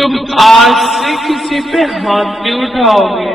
تم آج سے کسی پہ ہاتھ بھی اٹھاؤ گے۔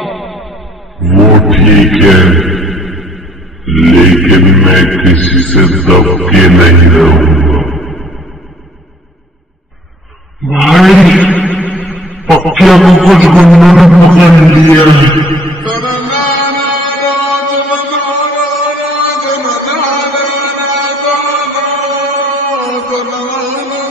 وہ ٹھیک ہے، لیکن میں کسی سے دب کے نہیں رہوں گا۔ بھائی پکیا کو کچھ گنڈوں نے پکڑ لیا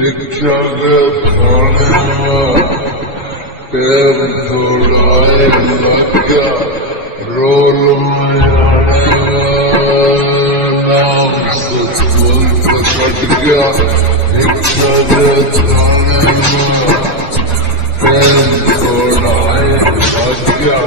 Dükkanı parma Ben durayım dakika Rolum yanına Sıtmın kaşadıya Dükkanı parma Ben durayım dakika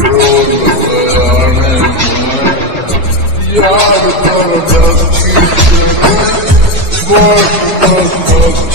Rolum yanına Yar parma Thank you,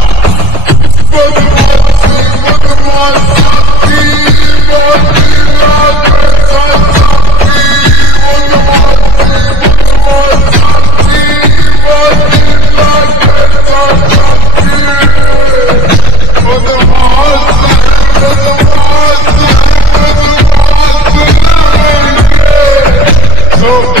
खून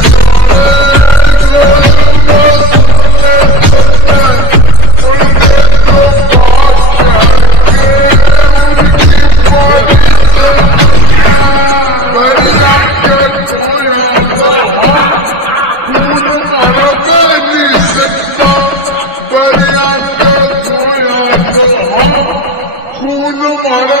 No, no, no, no.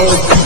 Oh,